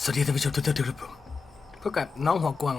สวัสดีท่านผู้ชมทุกท่านครับผมพบกับน้องหัวกวาง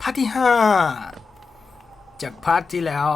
พาร์ทที่ห้าจากพาร์ทที่แล้ว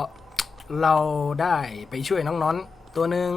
เราได้ไปช่วยน้องน้อนตัวหนึ่ง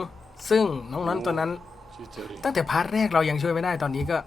ซึ่งน้องน้อนตัวนั้น ตั้งแต่พาร์ทแรกเรายังช่วยไม่ได้ตอนนี้ก็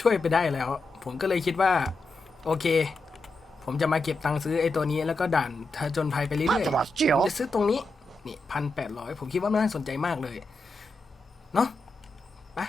ช่วยไปได้แล้ว ผมก็เลยคิดว่า โอเค ผมจะมาเก็บตังค์ซื้อไอ้ตัวนี้แล้วก็ด่านทะจนภัยไปเรื่อยๆผมจะซื้อตรงนี้นี่พันแปดร้อยผมคิดว่ามันน่าสนใจมากเลยเนาะไป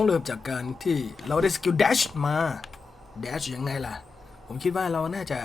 ต้องเริ่มจากการที่เราได้สกิล dash มา dash ยังไงล่ะ ผมคิดว่าเราน่าจะ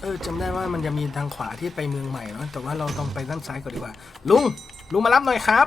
เออจำได้ว่ามันจะมีทางขวาที่ไปเมืองใหม่เนาะแต่ว่าเราต้องไปด้านซ้ายก่อนดีกว่า ลุง ลุงมารับหน่อยครับ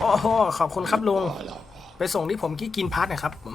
โอ้โหขอบคุณครับลุง ไปส่งที่ผมกี้กินพาร์ทนะครับผม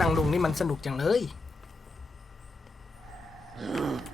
นั่งลุงนี่มันสนุกจังเลย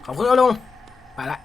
ขอบคุณครับลุง ไปละ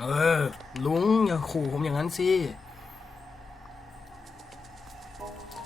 เออ ลุงอย่าขู่ผมอย่างนั้นสิ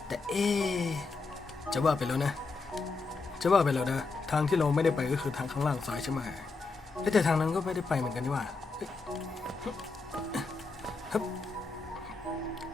แต่เอ๊จะว่าไปแล้วนะ จะว่าไปแล้วนะ ทางที่เราไม่ได้ไปก็คือทางข้างล่างซ้ายใช่ไหมแต่ทางนั้นก็ไม่ได้ไปเหมือนกันนี่ว่า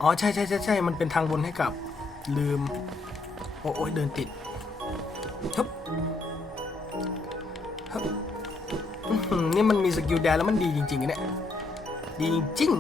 อ๋อใช่ใช่ใช่ใช่มันเป็นทางวนให้กลับ ลืม โอ้โอ้ยเดินติดฮึบฮึบนี่มันมีสกิลแดนแล้วมันดีจริงๆเนี่ย ดีจริง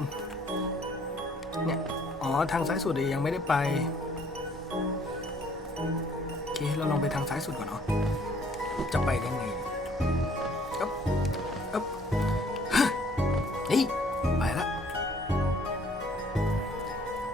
เนี่ย อ๋อ ทางซ้ายสุดยังไม่ได้ไป โอเค เราลองไปทางซ้ายสุดก่อนเนาะ จะไปได้ไงอ๊บอ๊บฮะนี่ไปละ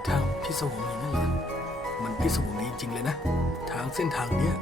ทางพิศวงอย่นั้นเหรอ มันพิศวงจริงๆเลยนะ ทางเส้นทางเนี้ย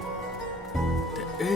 แต่เอ๊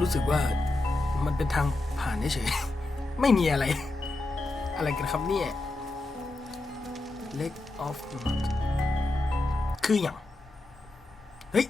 รู้สึกว่ามันเป็นทางผ่านเฉยๆไม่มีอะไร อะไรกันครับเนี่ย leg of blood คืออย่างเฮ้ย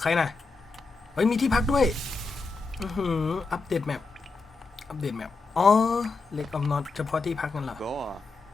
ใครนะเฮ้ยมีที่พักด้วยอือหืออัปเดตแมปอัปเดตแมปอ๋อ leg of not เฉพาะที่พักนั่นเหรอก็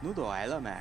นูดอยแล้วแม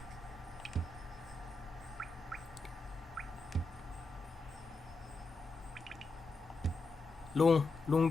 ลุงลุง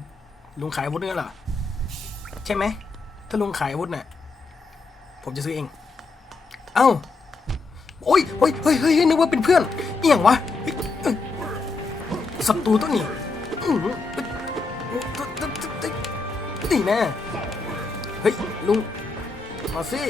ลุงขายอาวุธเนี่ยเหรอ ใช่ไหม ถ้าลุงขายอาวุธเนี่ย ผมจะซื้อเอง เอ้า โอ้ยโอ้ยเฮ้ยเฮ้ยนึกว่าเป็นเพื่อน เอียงวะศัตรูตัวนี้นี่แน่ เฮ้ย ลุง มาสิ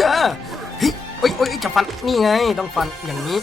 ย่าเฮ้ยโอ้ยโอ้ยจะฟัน นี่ไง ต้องฟัน อย่างนี้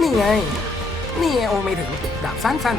นี่ไง นี่ไงโอ้ไม่ถึง ดาบสั้นสั้น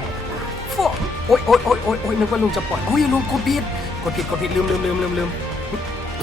ฟอโอ้ยโอ้ยโอ้ยโอ้ยนึกว่าลุงจะปล่อย โอ้ยลุงกดผิด กดผิดกดผิดลืมลืมลืมลืมลืม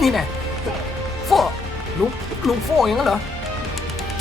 นี่แน่ฟลุงลุงโฟอย่างนั้นเหรอ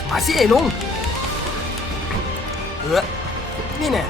มาสิไอ้ลุงเออนี่แน่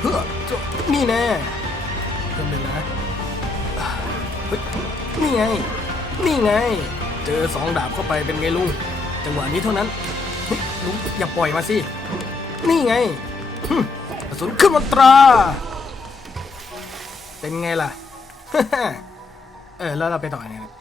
เฮ้อจะนี่แน่เพิ่มเลยนะเฮ้ยนี่ไง นี่ไง เจอสองดาบเข้าไปเป็นไงลุง จังหวะนี้เท่านั้น ลุงอย่าปล่อยมาสิ นี่ไงหึ่มกระสุนขึ้นมนตรา เป็นไงล่ะ เออแล้วเราไปต่อไงเนี่ย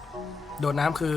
โดดน้ำคือ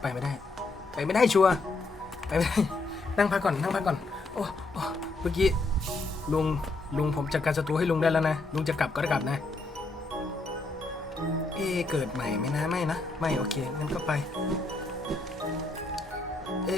ไปไม่ได้ ไปไม่ได้ชัวร์ไปไม่ได้นั่งพักก่อนนั่งพักก่อนโอ้โอ้เมื่อกี้ลุงลุงผมจัดการศัตรูให้ลุงได้แล้วนะลุงจะกลับก็ได้กลับนะ เอเกิดใหม่ไหมนะไม่นะไม่โอเคงั้นก็ไป เอ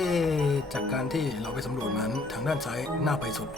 จากการที่เราไปสำรวจมันทางด้านซ้ายหน้าไปสุด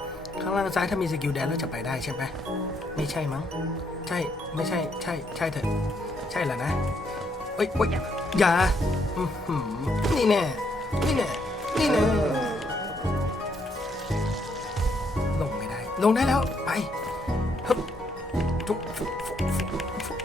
ข้างล่างซ้ายถ้ามีสกิลแดนแล้วจะไปได้ใช่ไหม ไม่ใช่มั้ง ใช่ ไม่ใช่ ใช่ ใช่เถอะ ใช่แหละนะ เอ้ยเอ้ยอย่าอื้อหือนี่แน่ นี่แน่ นี่แน่ ลงไม่ได้ ลงได้แล้ว ไปฮึบจุ๊บฟุ๊บฟุ๊บฟุ๊บฟุ๊บ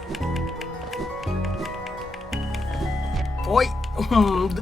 โอ้ย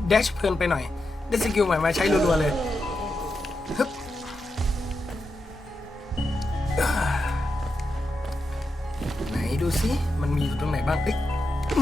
เดชเพลินไปหน่อย ได้สกิลใหม่มาใช้รัวๆเลยฮึบ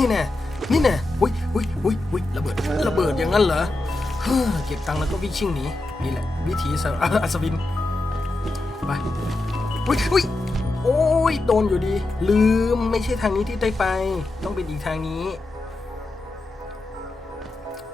นี่แน่นี่แน่อุ้ยอุ้ยอุ้ยอุ้ยระเบิดระเบิดอย่างนั้นเหรอเฮ้อเก็บตังค์แล้วก็วิ่งชิ่งหนีนี่แหละ วิธีสอ,อัศวินไปอุ้ยอุ้ยโอ้ยโดนอยู่ดี ลืมไม่ใช่ทางนี้ที่ได้ไป ต้องเป็นอีกทางนี้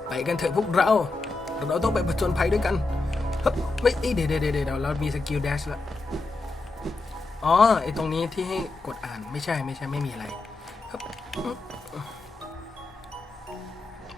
ไปกันเถอะพวกเรา เราต้องไปผจญภัยด้วยกันฮ้ยไม่เอ้เดี๋ยวเดี๋ยวเดี๋ยวเดเรามีสกิลแดชแล้วอ๋อไอตรงนี้ที่ให้กดอ่านไม่ใช่ไม่ใช่ไม่มีอะไร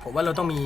ผมว่าเราต้องมี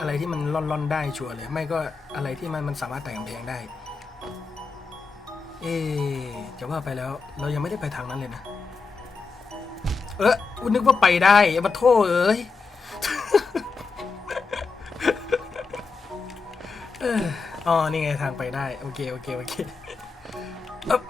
อะไรที่มันล่อนๆได้ชัวร์เลย ไม่ก็อะไรที่มันมันสามารถแต่งกำแพงได้ เอ๊ะจะว่าไปแล้ว เรายังไม่ได้ไปทางนั้นเลยนะ เออนึกว่าไปได้มาโทษเอ้ยเอออ๋อ นี่ไงทางไปได้ โอเค โอเค โอเคอึ๊บ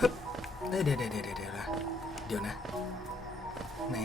ฮึบเอ้ยเดี๋ยวเดี๋ยวเดี๋ยว ดี๋ยวนะไหน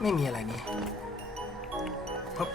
ไม่มีอะไรนี่ฮึบ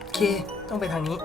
โอเค ต้องไปทางนี้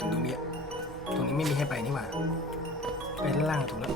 ตรงนี้ตรงนี้ไม่มีให้ไปนี่หว่าไปด้านล่างถูกแล้ว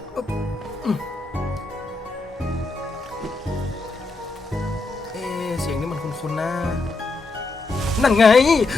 เอ๊เสียงนี่มันคุ้นๆนะ นั่นไง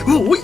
โอ้ย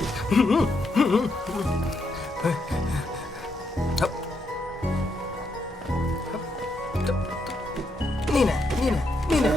นี่น่นี่น่นี่แน่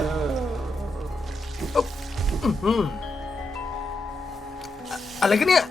อึ๊บอื้อหืออะอะไรกันเนี่ย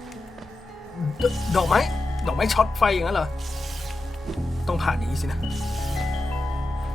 ดดอกไม้ ดอกไม้ช็อตไฟอย่างนั้นเหรอ ต้องผ่านอย่างนี้สินะ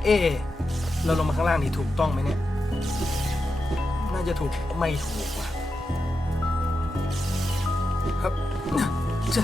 เอ เราลงมาข้างล่างนี่ถูกต้องไหมเนี่ย น่าจะถูก ไม่ถูกว่ะ จะ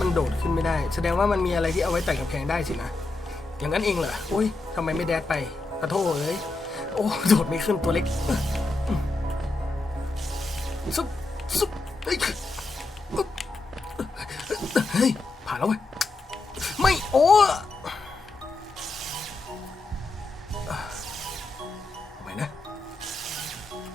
มันโดดขึ้นไม่ได้ แสดงว่ามันมีอะไรที่เอาไว้แต่งกำแพงได้สินะ อย่างนั้นเองเหรอโอ้ยทำไมไม่แดดไปกระโทษเอ้ย โอ้ โดดไม่ขึ้นตัวเล็ก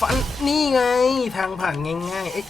ฟันนี่ไงทางผ่านง่ายๆเอ๊ะ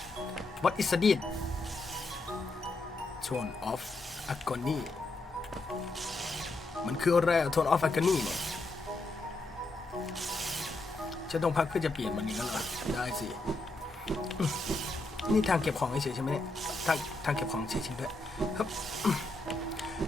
what is this tone of agony มันคืออะไรอะ tone of agony เนี่ยฉันต้องพักเพื่อจะเปลี่ยนมันนี้แล้วเหรอได้สิ นี่ทางเก็บของเฉยใช่ไหมเนี่ย ทางทางเก็บของเฉยๆด้วยครับ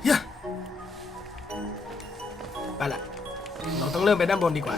ย่าไปละ เราต้องเริ่มไปด้านบนดีกว่า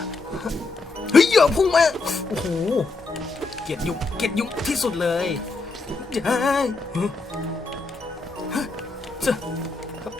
เฮ้ยอย่าพุ่งมา โอ้โห เกลียดยุงเกลียดยุงที่สุดเลยเฮ้ยเฮ้ยเจ้าครับ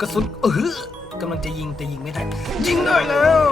กระสุนเออกำลังจะยิงแต่ยิงไม่ได้ ยิงได้แล้ว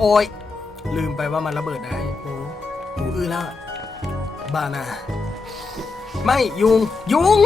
โอ้ย ลืมไปว่ามันระเบิดได้โอ้หูอื้อแล้วอะบานา ไม่ยุงยุง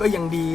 ก็ยังดี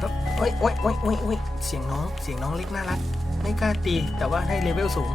ครับโอ้ยโอ้ยโอ้ยโอ้ยโอ้ยเสียงน้อง เสียงน้องเล็กน่ารัก ไม่กล้าตี แต่ว่าให้เลเวลสูง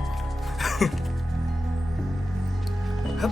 ครับ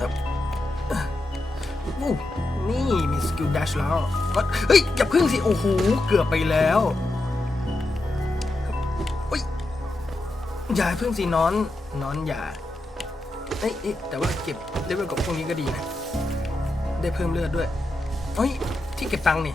ครับอู้นี่ มีสกิลดัชแล้ววัดเฮ้ย อย่าพึ่งสิ โอ้โห เกือบไปแล้วครับเฮ้ย อย่าพึ่งสินอน นอนอย่าเอ้ยเอ้ยแต่ว่าเก็บเลเวลกับพวกนี้ก็ดีนะ ได้เพิ่มเลือดด้วย เฮ้ย ที่เก็บตังค์นี่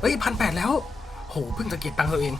เฮ้ยพันแปดแล้ว โห เพิ่งจะเก็บตังค์ตัวเอง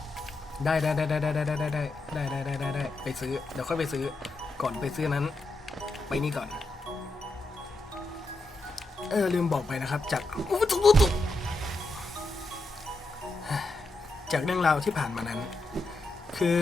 ได้ได้ได้ได้ได้ได้ได้ได้ได้ได้ได้ได้ได้ไปซื้อ เดี๋ยวค่อยไปซื้อ ก่อนไปซื้อนั้น ไปนี่ก่อน เออลืมบอกไปนะครับ จากอุ๊ยตุ๊บตุ๊บตุ๊บจากเรื่องราวที่ผ่านมานั้น คือ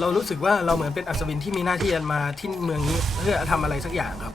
เรารู้สึกว่าเราเหมือนเป็นอัศวินที่มีหน้าที่มาที่เมืองนี้เพื่อทำอะไรสักอย่างครับ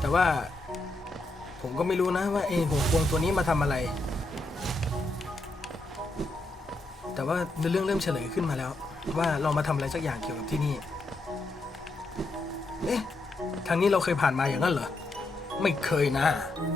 แต่ว่า ผมก็ไม่รู้นะว่าเอ้หัวควงตัวนี้มาทำอะไร แต่ว่าเรื่องเริ่มเฉลยขึ้นมาแล้ว ว่าเรามาทำอะไรสักอย่างเกี่ยวกับที่นี่เอ๊ะทางนี้เราเคยผ่านมาอย่างนั้นเหรอไม่เคยนะ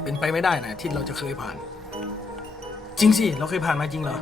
เป็นไปไม่ได้นะที่เราจะเคยผ่าน จริงสิเราเคยผ่านมาจริงเหรอ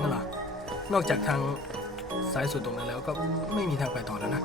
นั่นเหรอนอกจากทางซ้ายสุดตรงนั้นแล้วก็ไม่มีทางไปต่อแล้วนะ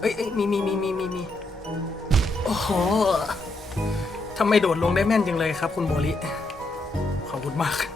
เอ้ยเอ้ยมีมีมีมีมีมีโอ้โห ทำไมโดดลงได้แม่นจังเลยครับ คุณโมลิ ขอบคุณมากครับ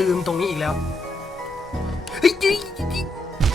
ลืมตรงนี้อีกแล้ว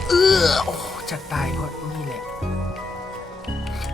เออโอ้จะตายเพราะนี่แหละ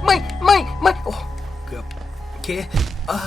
ไม่ไม่ไม่โอ้เกือบโอเคอ่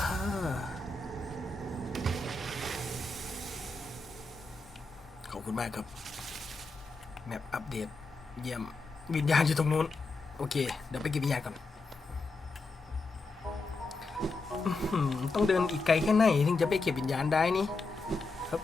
ขอบคุณมากครับ แมปอัปเดตเยี่ยม วิญญาณอยู่ตรงนู้น โอเค เดี๋ยวไปเก็บวิญญาณก่อนต้องเดินอีกไกลแค่ไหนถึงจะไปเก็บวิญญาณได้นี่ ครับ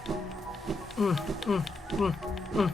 อืมอืมอืมอืม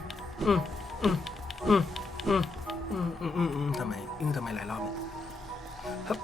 อืมอืมอืมอืมอืมอืมอืมอืมทำไมอืมทำไมหลายรอบเนี่ยครับ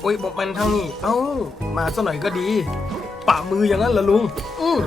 โอ้ยบอกมันทางนี้เอ้ามาซะหน่อยก็ดีป่ามืออย่างนั้นเหรอลุงอืม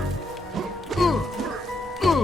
อืมอืม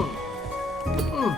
อืม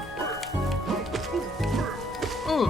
อืม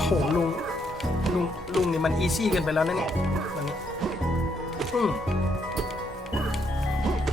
โหลุงลุงลุงนี่มันอีซี่เกินไปแล้วนะเนี่ยวันนี้อืม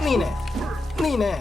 นี่แน่นี่แน่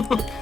นี่แน่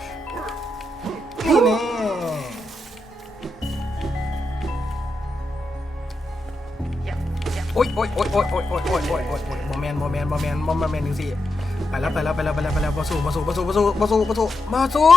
สี่ไปแล้วไปแล้วไปแล้วไปแล้วไปแล้วบอสู้บอสู้บอสู้บอสู้บอสู้บอสู้บอสู้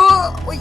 โอ้ย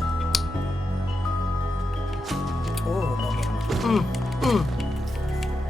โอ้บอแมนอืมอืม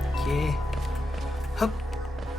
โอเคฮึบ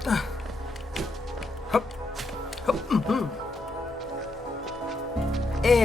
ฮึบฮึบอืมเอ๊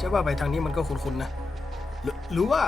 จะว่าไปทางนี้มันก็คุ้นๆนะหรือว่า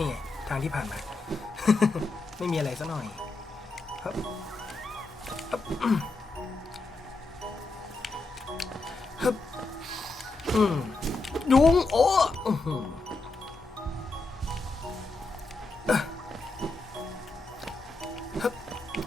นี่ทางที่ผ่านมา ไม่มีอะไรซะหน่อยครับ ยุงโอ้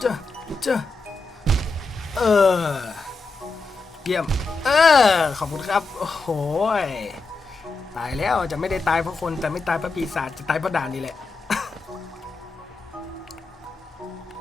จ้ะจ้ะเออ เยี่ยม เออ ขอบคุณครับ โอ้โหยตายแล้วจะไม่ได้ตายเพราะคนแต่ไม่ตายเพราะปีศาจจะตายเพราะด่านนี่แหละ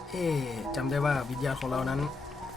เอ๊ะจำได้ว่าวิญญาณของเรานั้น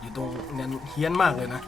อยู่ตรงนั้นเฮี้ยนมากเลยนะ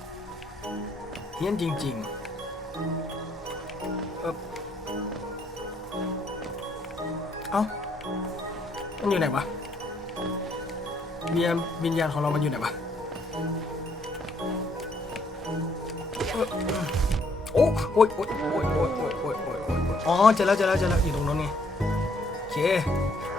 เฮี้ยนจริง ๆ เออเอ้ามันอยู่ไหนวะวิญญาณวิญญาณของเรามันอยู่ไหนวะออโอ้โอ้ยโอ้ยโอ้ยโอ้ยโอ้ยโอ้ยโอ้ยโอ้ยอ๋อเจอแล้วเจอแล้วเจอแล้วอยู่ตรงนั้นนี่โอเค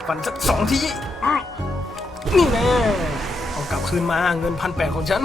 ฟันสักสองทีนี่แน่เอากลับคืนมาเงินพันแปดของฉัน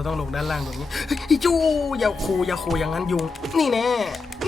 เราต้องลงด้านล่างตรงนี้เฮ้ยจูอย่าคูอย่าคูอย่างนั้นยุง นี่แน่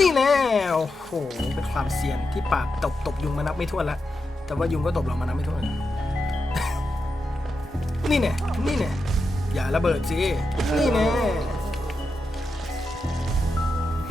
นี่แน่โอ้โหเป็นความเสี่ยงที่ปากตบตบยุงมานับไม่ถ้วนล้วแต่ว่ายุงก็ตบเรามานับไม่ถ้วนนี่แน่นี่แน่อย่าระเบิดสินี่แน่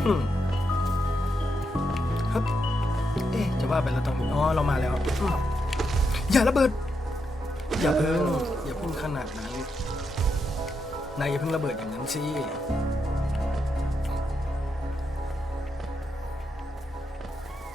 อืมครับเอ๊ะจะว่าไปแล้วตรงอ๋อเรามาแล้ว อย่าระเบิด อย่าเพิ่งอย่าพิ่งขนาดนั้น นายอย่าเพิ่งระเบิดอย่างนั้นสิ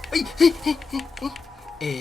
เอ้ยเฮ้ยเฮ้ยเฮ้ยเฮ้ยเอ๋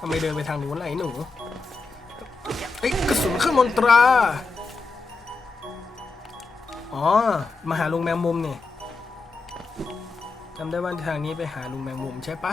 ทำไมเดินไปทางนู้นล่ะไอ้หนูเอ้ยกระสุนเครื่องมนตรา อ๋อ มาหาลุงแมงมุมนี่จำได้ว่าทางนี้ไปหาลุงแมงมุมใช่ปะ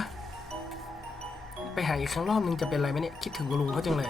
ไปหาอีกครั้งรอบนึงจะเป็นไรไหมเนี่ย คิดถึงลุงเขาจังเลย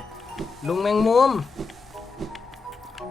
ลุงแมงมุม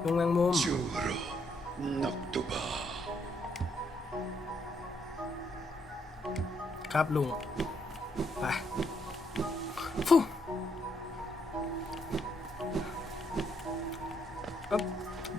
ลุงแมงมุม Juro, Noctuba. ครับลุง ไปฟูอ๊บ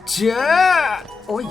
เจ้าโอ้ย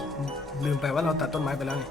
ลืมไปว่าเราตัดต้นไม้ไปแล้วไง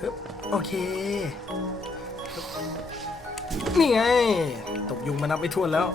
ฮึบโอเคฮึบนี่ไงตบยุงมานับไม่ถ้วนแล้ว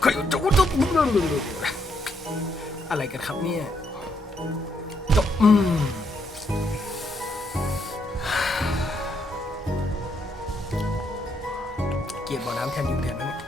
ใครจะอุตบ อะไรกันครับเนี่ยจบอืมเกียดบ่อน้ำแทนยุงแทนนั่นเนี่ย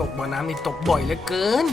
ตกบ่อน้ำนี่ตกบ่อยเหลือเกิน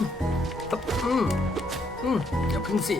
ปึ๊บอืมอืมอย่าพึ่งสิ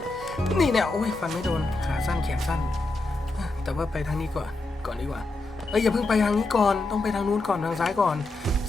นี่เนี่ยโอ้ยฟันไม่โดน ขาสั้นแขนสั้น แต่ว่าไปทางนี้ก่อนก่อนดีกว่า เอ้ยอย่าเพิ่งไปทางนี้ก่อน ต้องไปทางนู้นก่อนทางซ้ายก่อน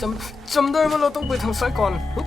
จำจำได้ว่าเราต้องไปทางซ้ายก่อนปึ๊บ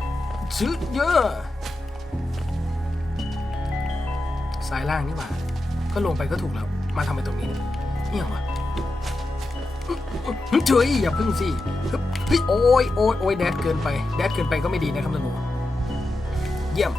ชื้อเยอะซ้ายล่างนี่หว่าก็ลงไปก็ถูกแล้ว มาทำไมตรงนี้เนี่ยเนี่ยหรอวะเฮ้ยอย่าพึ่งสิเฮ้ยโอ้ยโอ้ยโอ้ยแดดเกินไป แดดเกินไปก็ไม่ดีนะครับธนูเยี่ยม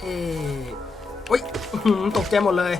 เออโอ้ยตกใจหมดเลย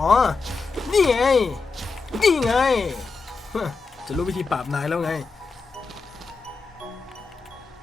อ๋อ นี่ไง นี่ไง จะรู้วิธีปราบนายแล้วไง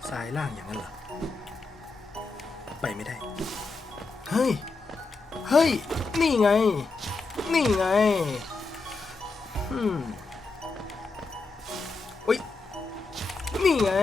สายล่างอย่างนั้นเหรอ ไปไม่ได้ เฮ้ย เฮ้ย นี่ไง นี่ไงอืมโอ้ย นี่ไง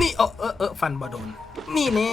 นี่เออเออเออฟันบอโดน นี่แน่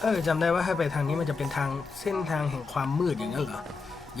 เออจำได้ว่าถ้าไปทางนี้มันจะเป็นทางเส้นทางแห่งความมืดอย่างนั้นเหรอ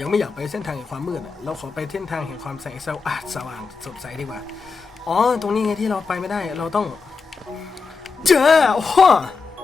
ยังไม่อยากไปเส้นทางแห่งความมืดอะเราขอไปเส้นทางแห่งความแสงสว่างสว่างสดใสดีกว่า อ๋อ ตรงนี้ไงที่เราไปไม่ได้ เราต้อง เจอโอ้โห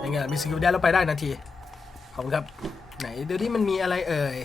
ยังไงมีสกิลได้แล้วไปได้นาที ขอบคุณครับ ไหนเดี๋ยวนี้มันมีอะไรเอ่ย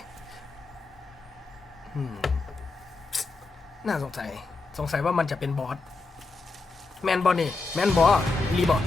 อืมน่าสงสัย สงสัยว่ามันจะเป็นบอส แมนบอลนี่ แมนบอสรีบอส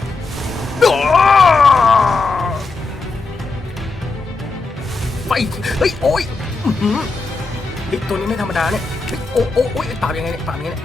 ไปเฮ้ยโอ้ยอื้อตัวนี้ไม่ธรรมดาเนี่ยเฮ้ยโอ้โอ้โอ้ยปราบยังไงเนี่ยปราบยังไงเนี่ย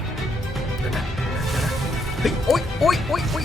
เดี๋ยวนะเดี๋ยวนะเฮ้ยโอ้ยโอ้ยโอ้ยโอ้ย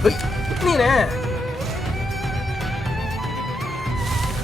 เฮ้ยนี่แน่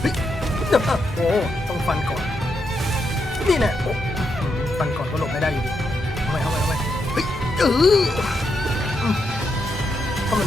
เฮ้ยเดี๋ยวโอ้ต้องฟันก่อนนี่แน่โอ้ฟันก่อนก็หลบไม่ได้อยู่ดีเอาไปเอาไปเอาไปเฮ้ยเออ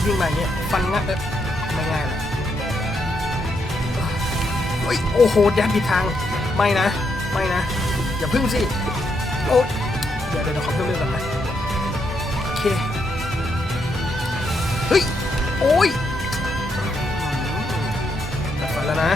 วิ่งมาอย่างเงี้ยฟันง่ายเออไม่ง่ายเลยเฮ้ยโอ้โหแดดผิดทางไม่นะไม่นะ อย่าพึ่งสิโอ้เดี๋ยวเดี๋ยวเขอเพิ่มเรื่องก่อนนะโอเคเฮ้ยโอ้ยอืมฝันแล้วนะ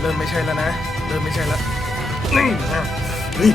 เริ่มไม่ใช่แล้วนะ เริ่มไม่ใช่แล้วนี่นะเฮ้ย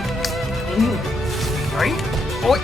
ไหนโอ๊ย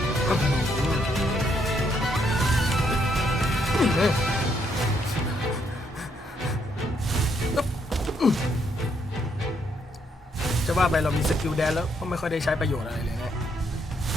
จะว่าไปเรามีสกิลแดนแล้วก็ไม่ค่อยได้ใช้ประโยชน์อะไรเลยนะ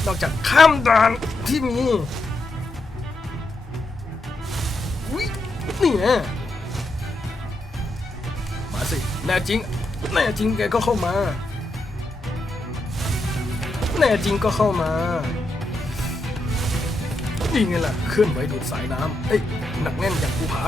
นอกจากข้ามด่านที่มีอุ้ยนี่นะมาสิ แน่จริง แน่จริงแกก็เข้ามา แน่จริงก็เข้ามา นี่ไงล่ะเคลื่อนไหวดูดสายน้ำเอ้ยหนักแน่นอย่างภูผา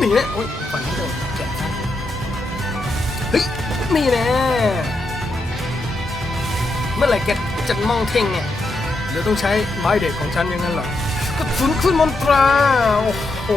นี่แน่โอ๊ยฝันไม่โดนแกะเฮ้ยนี่แน่เมื่อไหร่แกจะมองเท่งเนี่ยเดี๋ยวต้องใช้ไม้เด็ดของฉันอย่างนั้นเหรอกระสุนขึ้นมนตราโอ้โห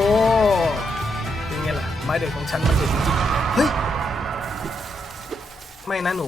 ยังไงล่ะไม้เด็ดของฉันมันเด็ดจริงๆเฮ้ยไม่นะหนู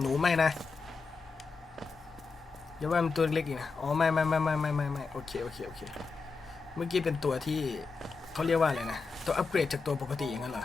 หนูไม่นะ อย่าว่ามันตัวเล็กอีกนะ อ๋อไม่ไม่ไม่ไม่ไม่ไม่ไม่โอเคโอเคโอเค เมื่อกี้เป็นตัวที่เขาเรียกว่าอะไรนะ ตัวอัปเกรดจากตัวปกติอย่างนั้นเหรอ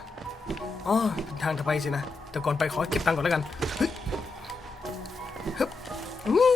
อ๋อทางถัดไปสินะ แต่ก่อนไปขอเก็บตังค์ก่อนแล้วกันเฮ้ยฮึบนี่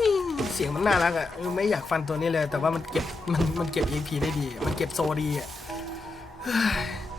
เสียงมันน่ารักอะ่ะไม่อยากฟันตัวนี้เลย แต่ว่ามันเก็บมันมันเก็บ EP ได้ดี มันเก็บโซดีอะ่ะ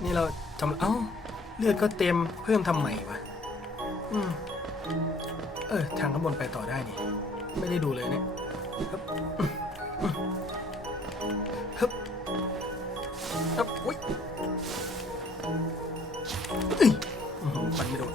นี่เราทำเอ้าเลือดก็เต็มเพิ่มทำใหม่วะอืมเออทางข้างบนไปต่อได้นี่ ไม่ได้ดูเลยเนี่ยฮึบฮึบอุ้ยมันไม่โดน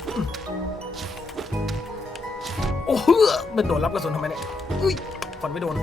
โอ้เฮ้อเป็นโดนรับกระสุนทำไมเนี่ยอุ้ยฟันไม่โดน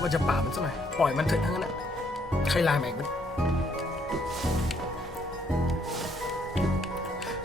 ว่าจะป่ามันซะหน่อยปล่อยมันเถอะทั้งนั้นแหละใครลายมาอีกมัน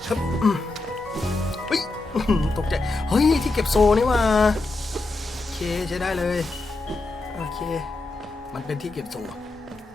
ครับ ตกใจ เฮ้ย ที่เก็บโซนี่มาโอเคใช้ได้เลย โอเค มันเป็นที่เก็บโซ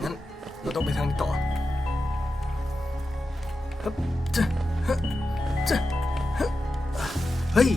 งั้นเราต้องไปทางนี้ต่อฮึบจะฮึบจะฮึเฮ้ย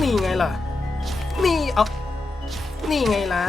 นี่ไงล่ะ นี่เอานี่ไงล่ะ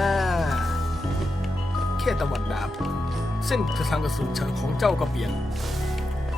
แค่ตะวัดดาบ เส้นทางกระสุนเชิงของเจ้าก็เปลี่ยน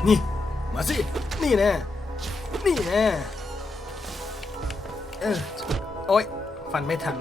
นี่ มาสิ นี่แน่นี่แน่ เออโอ๊ยฟันไม่ทัน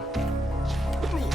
นี่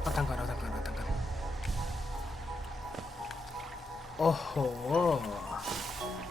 เอาตังก่อนเอาตังก่อนเอาตังก่อนโอ้โห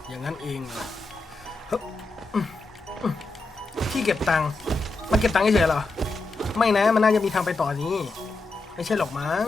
อย่างนั้นเองเหรอที่เก็บตังค์มันเก็บตังค์เฉยๆเหรอ ไม่นะ มันน่าจะมีทางไปต่อนี้ ไม่ใช่หรอกมั้ง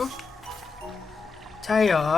ใช่เหรอ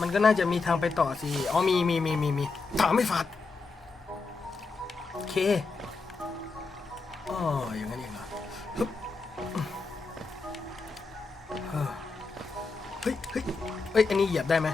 มันก็น่าจะมีทางไปต่อสิ อ๋อมีมีมีมีมีถามไม่ฟัด เคอ๋ออย่างนั้นเองเหรอเฮ้ยเฮ้ยเฮ้ย อันนี้เหยียบได้ไหม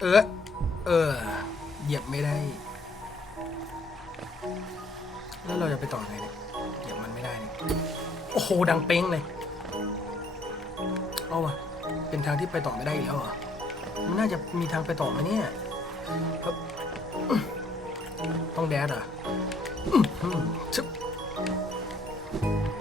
เออ เออ เหยียบไม่ได้ แล้วเราจะไปต่อไงเนี่ยเหยียบมันไม่ได้เนี่ยโอ้โห ดังเป้งเลย เอาวะเป็นทางที่ไปต่อไม่ได้อีกแล้วเหรอ มันน่าจะมีทางไปต่อไหมเนี่ยเฮ้ยต้องแดดอะ ชึบ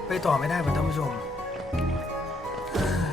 ไปต่อไม่ได้ป่ะท่านผู้ชมเอ้อ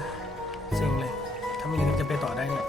เซ็งเลย ถ้าไม่งั้นจะไปต่อได้เนี่ย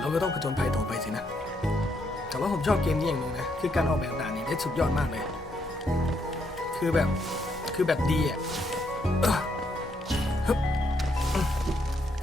เราก็ต้องผจญภัยต่อไปสินะ แต่ว่าผมชอบเกมนี้อย่างหนึงนะ คือการออกแบบด่านนี้ได้สุดยอดมากเลย คือแบบ คือแบบดีอะ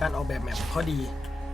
การออกแบบแมปเขาดี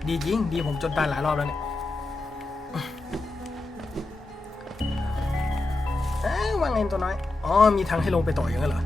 ดีจริง ดีผมจนตายหลายรอบแล้วเนี่ย ว่าไงตัวน้อย อ๋อ มีทางให้ลงไปต่ออย่างนั้นเหรอ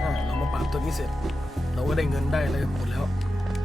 อ่าเรามาปราบตัวนี้เสร็จ เราก็ได้เงินได้อะไรหมดแล้ว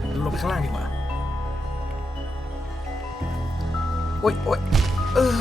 เราลงไปข้างล่างดีกว่า โอ๊ยโอ๊ยเออ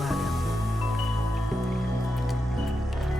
ว่าแล้ว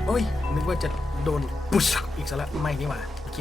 โอ้ยนึกว่าจะโดนปุชอีกซะละไม่นี่หว่าโอเค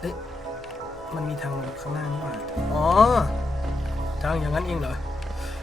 เอ๊ะ มันมีทางข้างหน้านี่หว่า อ๋อ ทางอย่างนั้นเองเหรอ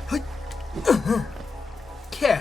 เฮ้ยแค่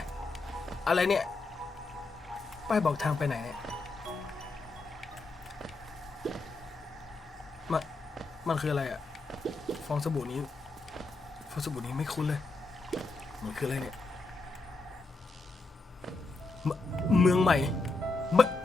อะไรเนี่ยป้ายบอกทางไปไหนเนี่ย มัน มันคืออะไรอะฟองสบู่นี้ ฟองสบู่นี้ไม่คุ้นเลย มันคืออะไรเนี่ย เมืองใหม่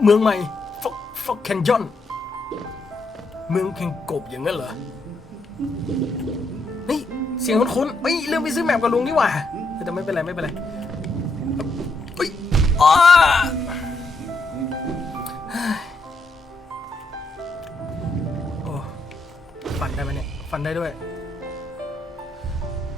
เมืองใหม่ฟอกฟอกแคนยอน เมืองแข่งกบอย่างนั้นเหรอ นี่ เสียงคุ้นๆเฮ้ยลืมไปซื้อแมปกับลุงนี่หว่า แต่ไม่เป็นไรไม่เป็นไร อ้โอ้ฟันได้ไหมเนี่ยฟันได้ด้วย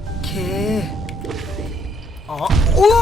โอเค อ๋ออ้ว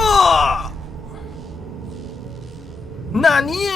นานี่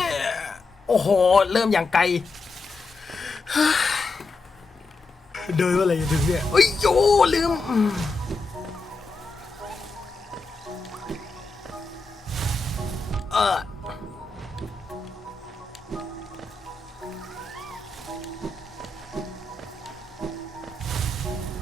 โอ้โห เริ่มอย่างไกล เดินอะไรจะถึงเนี่ยเอ้ยโยลืม อ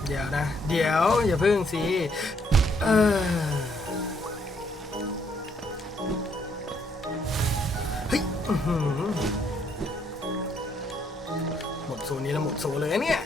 เดี๋ยวนะ เดี๋ยวอย่าพึ่งสิเออเฮ้ยอื้อหือหมดโซนนี้แล้วหมดโซนเลยนะเนี่ย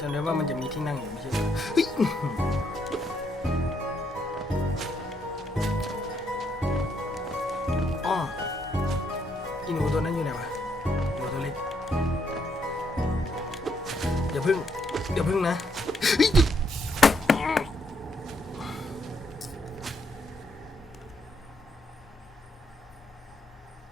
จำได้ว่ามันจะมีที่นั่งอยู่ไม่ใช่เหรอเฮ้ยอื้อหือ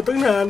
มาตั้งนาน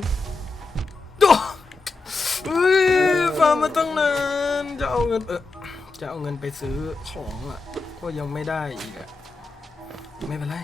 โอ้ยฟาร์มมาตั้งนาน จะเอาเงินเออจะเอาเงินไปซื้อของอะ ก็ยังไม่ได้อีกอะ ไม่เป็นไร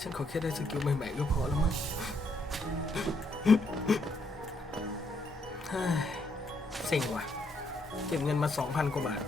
ฉันขอแค่ได้สกิลใหม่ๆก็พอแล้วมั้งเฮ้ยเซ็งว่ะ เก็บเงินมาสองพันกว่าบาท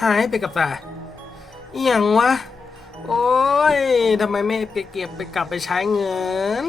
หายไปกับตาอย่างวะ โอ้ยทำไมไม่ไปเก็บไปกลับไปใช้เงิน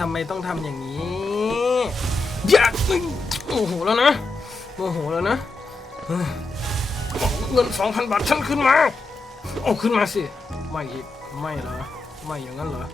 ทำไมต้องทำอย่างนี้อยากโมโหแล้วนะโมโหแล้วนะเงินสองพันบาทฉันขึ้นมาเอาขึ้นมาสิ ไม่อีกไม่เหรอไม่อย่างนั้นเหรอ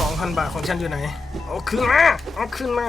สองพันบาทของฉันอยู่ไหนเอาขึ้นมาเอาขึ้นมา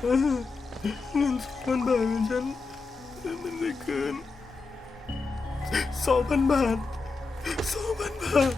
เออเงินสองพันบาทของฉันมันไม่เกิน สองพันบาทสองพันบาท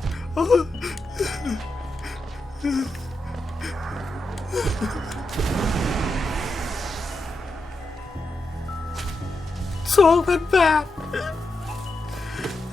สองพันบาท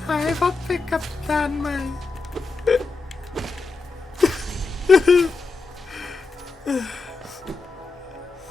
หายพับไปกับจานใหม่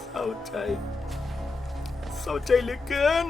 สาใจเศร้าใจเหลือเกิน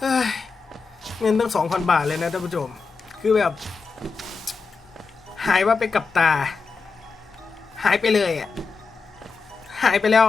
เฮ้ยเงินตั้งสองพันบาทเลยนะท่านผู้ชม คือแบบ หายว่าไปกับตา หายไปเลยอะ หายไปแล้ว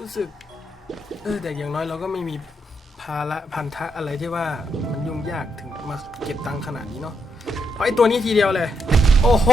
รู้สึก เออ แต่อย่างน้อยเราก็ไม่มีภาระพันธะอะไรที่ว่ามันยุ่งยากถึงมาเก็บตังค์ขนาดนี้เนาะเอาไอตัวนี้ทีเดียวเลย โอ้โห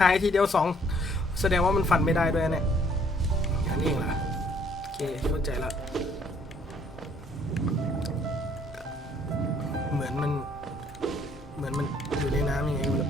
หายทีเดียวสอง แสดงว่ามันฟันไม่ได้ด้วยเนี่ย อย่างนี้เองเหรอโอเคเข้าใจละเหมือนมัน เหมือนมันอยู่ในน้ำยังไงม่รู้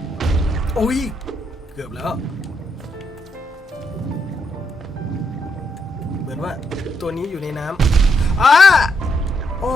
โอ้ย เกือบแล้ว เหมือนว่าตัวนี้อยู่ในน้ำอ้าโอ้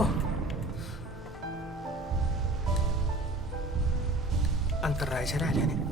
อันตรายใช้ได้แล้วเนี่ย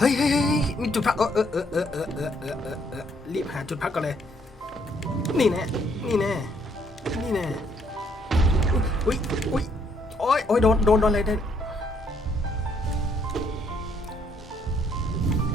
เฮ้ยเฮ้ยเฮ้ยมีจุดพักเออเออเออเออเออเออเออเออรีบหาจุดพักก่อนเลย นี่แน่นี่แน่นี่แน่อุ้ยอุ้ยโอ้ยโอ้ยโดนโดนโดนอะไรได้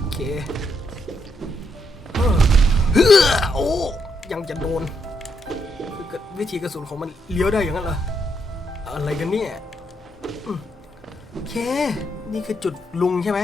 โอเคเฮ้อโอ้ยังจะโดนคือวิธีกระสุนของมันเลี้ยวได้อย่างนั้นเหรออะไรกันเนี่ยโอเค นี่คือจุดลุงใช่ไหม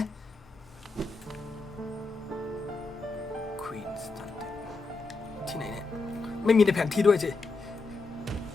ไม่มีในแผนที่ด้วยสิ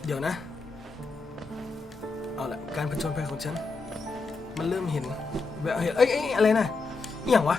เดี๋ยวนะ เอาละการผจญภัยของฉัน มันเริ่มเห็นแบบเห็นเอ้ยเอ้ยอะไรนะอหย่างวะ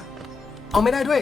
เอาไม่ได้ด้วย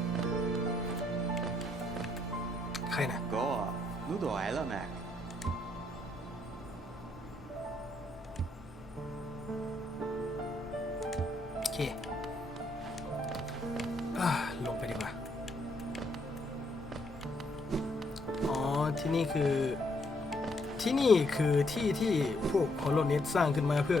พวกฮอลโลเน็ตสร้างขึ้นมาเพื่อ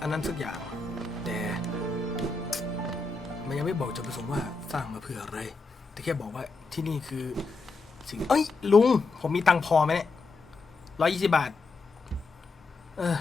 อันนั้นสักอย่าง แต่มันยังไม่บอกจุดประสงค์ว่าสร้างมาเพื่ออะไร แต่แค่บอกว่าที่นี่คือสิ่งเอ้ย ลุง ผมมีตังค์พอไหมเนี่ยร้อยยี่สิบาท เออ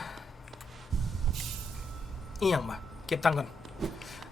อีหยังวะเก็บตังค์ก่อน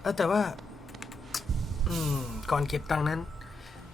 เออแต่ว่า อืม ก่อนเก็บตังค์นั้น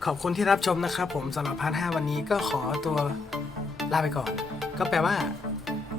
ขอบคุณที่รับชมนะครับผมสำหรับพาร์ทห้าวันนี้ก็ขอตัวลาไปก่อน ก็แปลว่า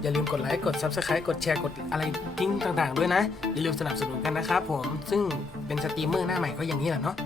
อย่าลืมกดไลค์ กด Subscribe กดแชร์ กดอะไรทิ้งต่างๆ ด้วยนะ อย่าลืมสนับสนุนกันนะครับผม ซึ่งเป็นสตรีมเมอร์หน้าใหม่ก็อย่างนี้แหละเนาะ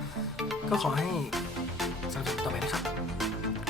ก็ขอให้สนับสนุนต่อไปนะครับ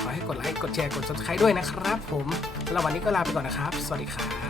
ขอให้กดไลค์ กดแชร์ กด Subscribe ด้วยนะครับ ผมสำหรับวันนี้ก็ลาไปก่อนนะครับ สวัสดีครับ